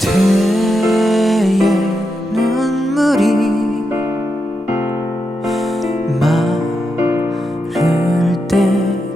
그대의 눈물이 마를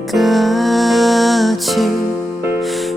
때까지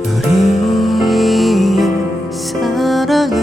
우리의 사랑은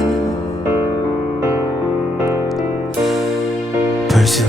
볼 수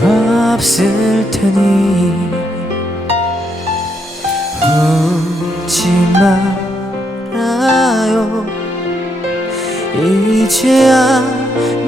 없을 테니. 이제야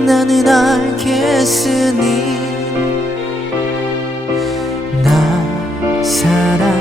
나는 알겠으니 나 사랑하던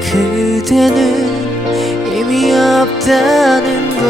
그대는 이미 없다는 걸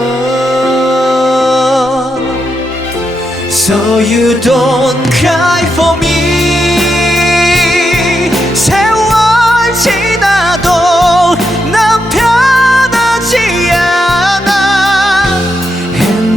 So you don't cry for me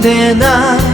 де нас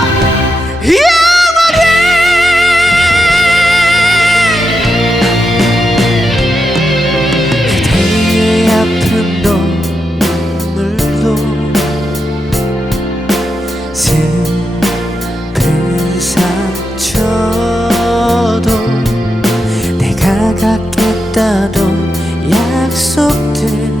갖겠다던 약속들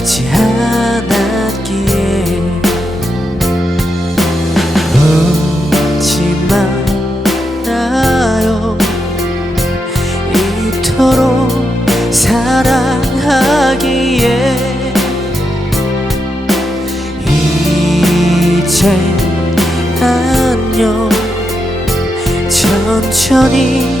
천천히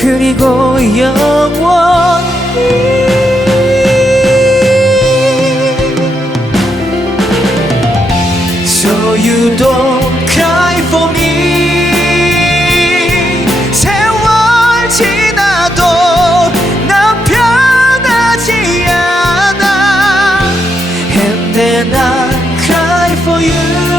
그리고 영원히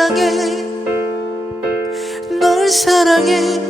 사랑해. 널 사랑해